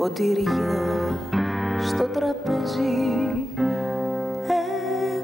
ποτήρια στο τραπέζι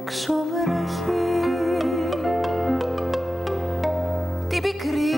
έξω βραχή Την πικρή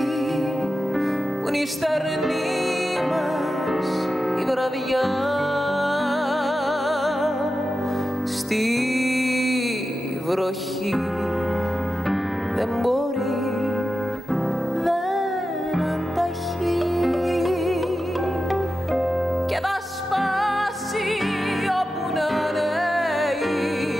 που είναι η στερνή μας η βραδιά. Στη βροχή δεν μπορεί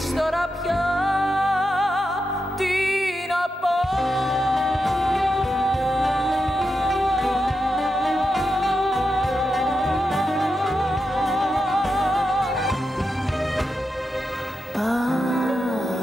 να πεις τώρα πια, τι να πω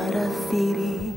Παραθύρι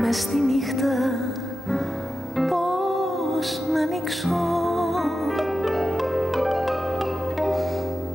μες στη νύχτα πώς να ανοίξω.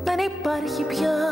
Δεν υπάρχει πια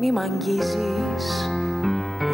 μη μ' αγγίζεις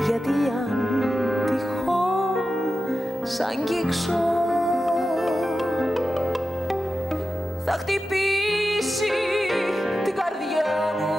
γιατί αν τυχόν σ' αγγίξω θα χτυπήσει την καρδιά μου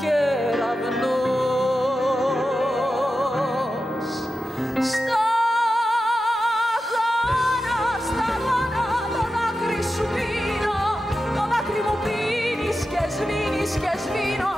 κεραυνός. Σταγόνα, σταγόνα το δάκρυ σου πίνω, το δάκρυ μου πίνεις και σβήνεις και σβήνω.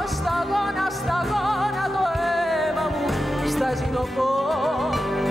Στάζει να πω,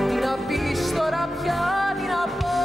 τι να πεις τώρα πια, τι να πω.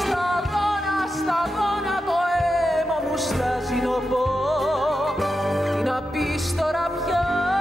Σταγόνα, σταγόνα το αίμα μου στάζει να πω Τι να πεις τώρα πια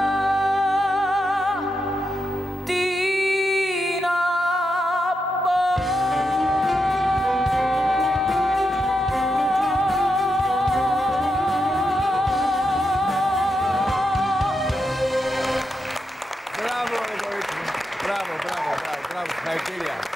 弟弟